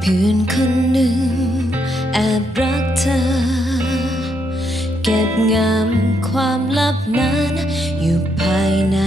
เพื่อนคนหนึ่งแอบรักเธอ เก็บงำความลับนั้นอยู่ภายใน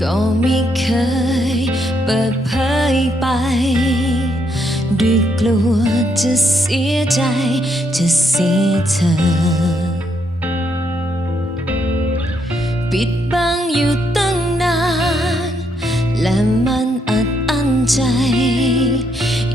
ก็ไม่เคย เปิดเผยไปด้วยกลัวจะเสียใจ จะเสียเธอ ปิดบังอยู่ตั้งนาน และมันอัดอั้นใจ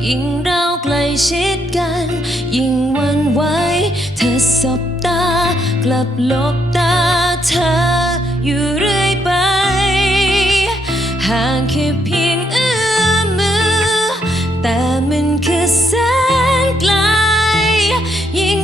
ยิ่งเราใกล้ชิดกัน ยิ่งวันไหวเธอสบตา กลับหลบตาเธออยู่เรื่อย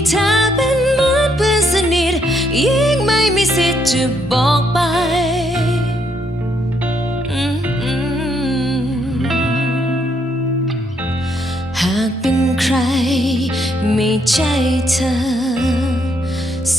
เธอเป็นเหมือนเพื่อนสนิท ยิ่งไม่มีสิทธิ์จะบอกไปหากเป็นใครไม่ใช่เธอ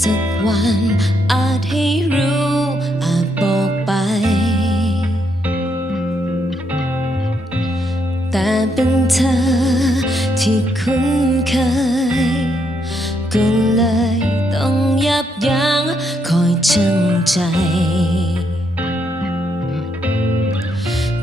สักวันอาจให้รู้อาจบอกไป แต่เป็นเธอที่คุ้นเคย ก็เลยต้องยับยั้งคอยชั่งใจ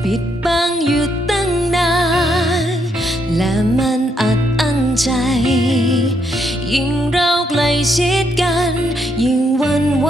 ปิดบังอยู่ตั้งนาน และมันอัดอั้นใจ ยิ่งเราใกล้ชิดกัน ยิ่งวันไหว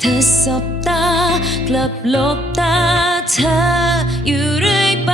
เธอสบตา กลับหลบตาเธออยู่เรื่อยไป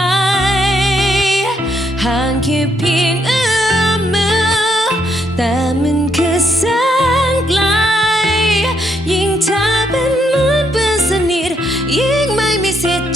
ห่างแค่เพียง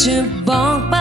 มีสิ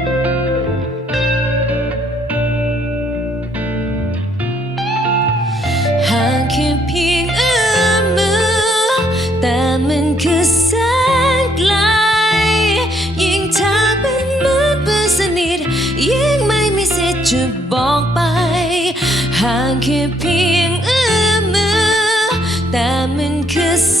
ห่างแค่เพียงเอื้อมมือ แต่มันคือแส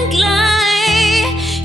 นไกล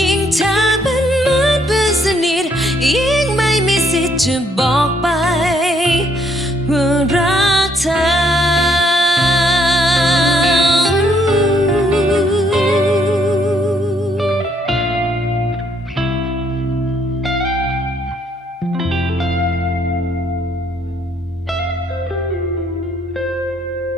ยิ่งเธอเป็นเหมือนเพื่อนสนิทยิ่งไม่มีสิทธิ์จะบอก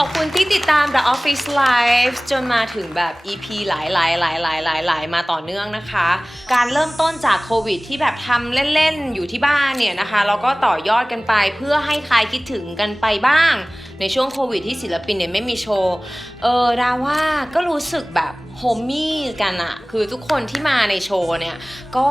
ขอบคุณที่ติดตาม The Office Live จนมาถึงแบบ EP หลายหลายหลายหลายหลายหลายมาต่อเนื่องนะคะ การเริ่มต้นจากโควิดที่แบบทำเล่น ๆ อยู่ที่บ้านเนี่ยนะคะ แล้วก็ต่อยอดกันไปเพื่อให้คลายคิดถึงกันไปบ้าง ในช่วงโควิดที่ศิลปินเนี่ยไม่มีโชว์ เออดาว่าก็รู้สึกแบบ โฮมมี่กันอะคือทุกคนที่มาในโชว์เนี่ย ก็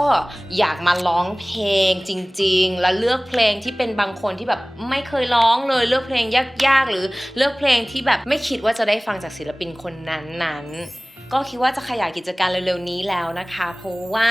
อยากมาร้องเพลงจริง ๆ แล้วเลือกเพลงที่เป็นบางคนที่แบบไม่เคยร้องเลยเลือกเพลงยากๆ หรือเลือกเพลงที่แบบไม่คิดว่าจะได้ฟังจากศิลปินคนนั้นๆก็คิดว่าจะขยายกิจการเร็วๆนี้แล้วนะคะ เพราะว่า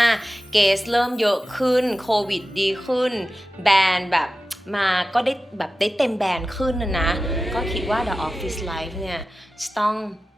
เกสเริ่มเยอะขึ้น โควิดดีขึ้น แบรนด์แบบมาก็ได้แบบได้เต็มแบรนด์ขึ้นนะนะ ก็คิดว่า The Office Life เนี่ยต้อง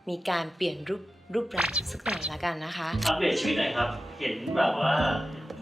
มีการเปลี่ยนรูป รูปลักษณ์สักหน่อยละกันนะคะ อัปเดตชีวิตหน่อยครับ เห็นแบบว่า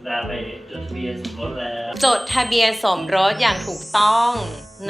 ดาไปจดทะเบียนสมรสแล้วจดทะเบียนสมรสอย่างถูกต้อง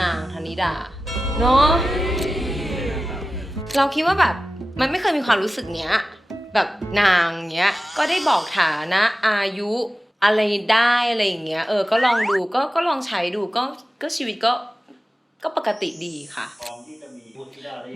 นางธนิดาเนาะเราคิดว่าแบบมันไม่เคยมีความรู้สึกเนี้ย แบบนางเนี้ย ก็ได้บอกฐานะอายุอะไรได้อะไรอย่างเงี้ยเออก็ลองดูก็ก็ลองใช้ดูก็ก็ชีวิตก็ก็ปกติดีค่ะพร้อมที่จะมี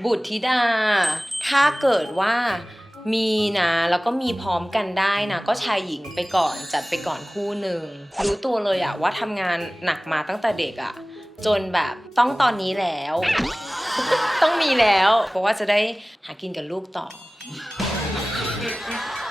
บุตรธิดา ถ้าเกิดว่ามีนะแล้วก็มีพร้อมกันได้นะก็ชายหญิงไปก่อนจัดไปก่อนคู่หนึ่งรู้ตัวเลยอะว่าทำงานหนักมาตั้งแต่เด็กอะจนแบบต้องตอนนี้แล้ว ต้องมีแล้ว เพราะว่าจะได้หากินกับลูกต่อ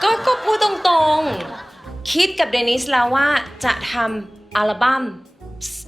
ก็ก็พูดตรงๆ คิดกับเดนิสแล้วว่าจะทำอัลบั้ม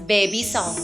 Baby Song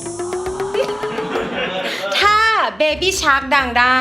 ถ้า Baby Shark ดังได้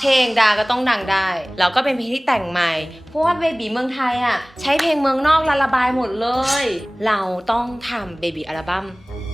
เพลงดาก็ต้องดังได้แล้วก็เป็นเพลงที่แต่งใหม่ เพราะว่าเบบีเมืองไทยอะใช้เพลงเมืองนอกละระบายหมดเลย เราต้องทำเบบีอัลบั้ม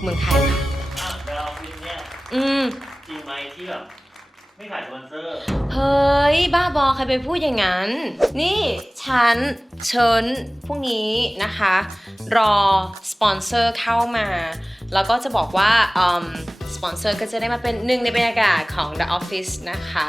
เมืองไทยค่ะ อะดาวฟินเนี่ยอืม จริงไหมที่แบบไม่ขายสปอนเซอร์เฮ้ย บ้าบอใครไปพูดอย่างนั้น นี่ฉันเชิญพรุ่งนี้นะคะ รอสปอนเซอร์เข้ามา แล้วก็จะบอกว่าอืมสปอนเซอร์ก็จะได้มาเป็นหนึ่งในบรรยากาศของ The Office นะคะ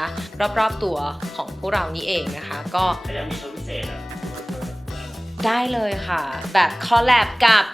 รอบๆตัวของพวกเรานี่เองนะคะ ก็ถ้าอยากมีโชว์พิเศษอะสปอนเซอร์ได้ไหมได้เลยค่ะ แบบคอลแลบกับ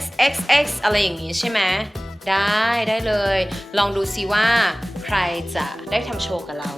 XXX อะไรอย่างนี้ใช่ไหมได้ได้เลย ลองดูซิว่าใครจะได้ทำโชว์กับเรา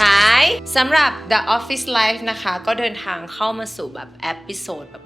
ท้ายสำหรับ The Office Life นะคะ ก็เดินทางเข้ามาสู่แบบเอพิโซดแบบ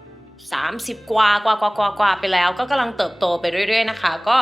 30 กว่ากว่ากว่ากว่ากว่าไปแล้ว ก็กำลังเติบโตไปเรื่อย ๆ นะคะ ก็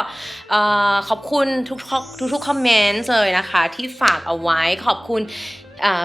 ขอบคุณทุกทุกทุกคอมเมนต์เลยนะคะ ที่ฝากเอาไว้ขอบคุณ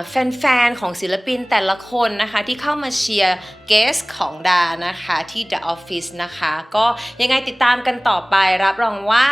แฟนๆ ของศิลปินแต่ละคนนะคะที่เข้ามาเชียร์เกสของดานะคะที่ The Office นะคะ ก็ยังไงติดตามกันต่อไปรับรองว่า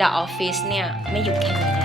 The Office เนี่ย ไม่หยุดแค่นี้